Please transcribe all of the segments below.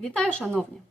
Вітаю, шановні!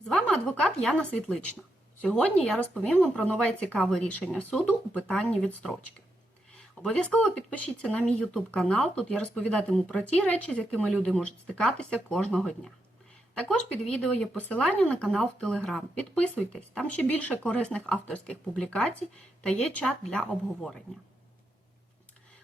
З вами адвокат Яна Світлична. Сьогодні я розповім вам про нове цікаве рішення суду у питанні відстрочки. Обов'язково підпишіться на мій YouTube канал. Тут я розповідатиму про ті речі, з якими люди можуть стикатися кожного дня. Також під відео є посилання на канал в Telegram. Підписуйтесь, там ще більше корисних авторських публікацій та є чат для обговорення.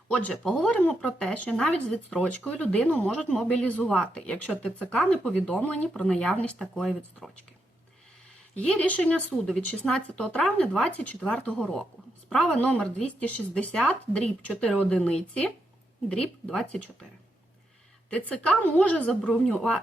Отже, поговоримо про те, що навіть з відстрочкою людину можуть мобілізувати, якщо ТЦК не повідомлені про наявність такої відстрочки. Є рішення суду від 16 травня 2024 року. Справа номер 260, дріб 4 одиниці, дріб 24. ТЦК може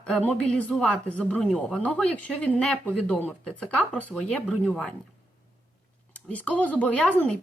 е, мобілізувати заброньованого, якщо він не повідомив ТЦК про своє бронювання. Військовозобов'язаний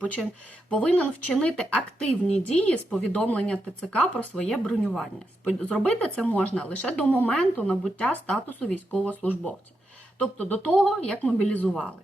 повинен вчинити активні дії з повідомлення ТЦК про своє бронювання. Зробити це можна лише до моменту набуття статусу військовослужбовця, тобто до того, як мобілізували.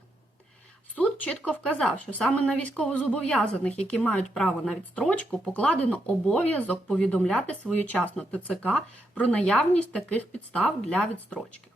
Суд чітко вказав, що саме на військовозобов'язаних, які мають право на відстрочку, покладено обов'язок повідомляти своєчасно ТЦК про наявність таких підстав для відстрочки.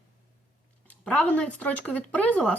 Право на відстрочку від призова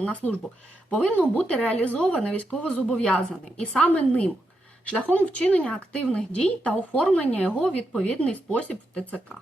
на службу повинно бути реалізоване військовозобов'язаним і саме ним, шляхом вчинення активних дій та оформлення його у відповідний спосіб в ТЦК.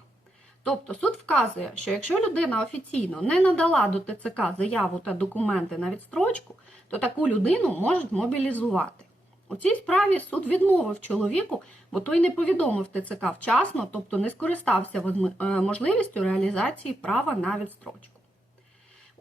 Тобто суд вказує, що якщо людина офіційно не надала до ТЦК заяву та документи на відстрочку, то таку людину можуть мобілізувати. У цій справі суд відмовив чоловіку, бо той не повідомив ТЦК вчасно, тобто не скористався е, можливістю реалізації права на відстрочку.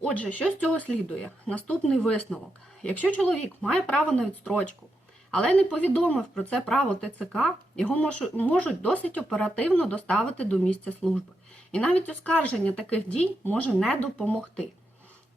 Отже, що з цього слідує? Наступний висновок. Якщо чоловік має право на відстрочку, але не повідомив про це право ТЦК, його можуть досить оперативно доставити до місця служби. І навіть оскарження таких дій може не допомогти.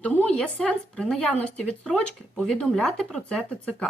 Тому є сенс при наявності відстрочки повідомляти про це ТЦК.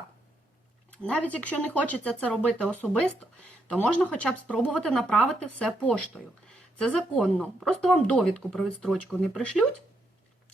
Навіть якщо не хочеться це робити особисто, то можна хоча б спробувати направити все поштою. Це законно. Просто вам довідку про відстрочку не пришлють,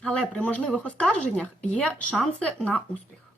але при можливих оскарженнях є шанси на успіх.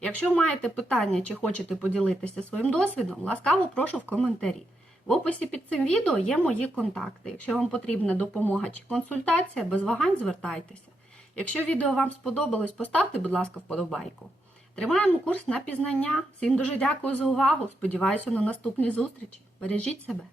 Якщо маєте питання чи хочете поділитися своїм досвідом, ласкаво прошу в коментарі. В описі під цим відео є мої контакти. Якщо вам потрібна допомога чи консультація, без вагань звертайтеся. Якщо відео вам сподобалось, поставте, будь ласка, вподобайку. Тримаємо курс на пізнання. Всім дуже дякую за увагу. Сподіваюся на наступні зустрічі. Бережіть себе!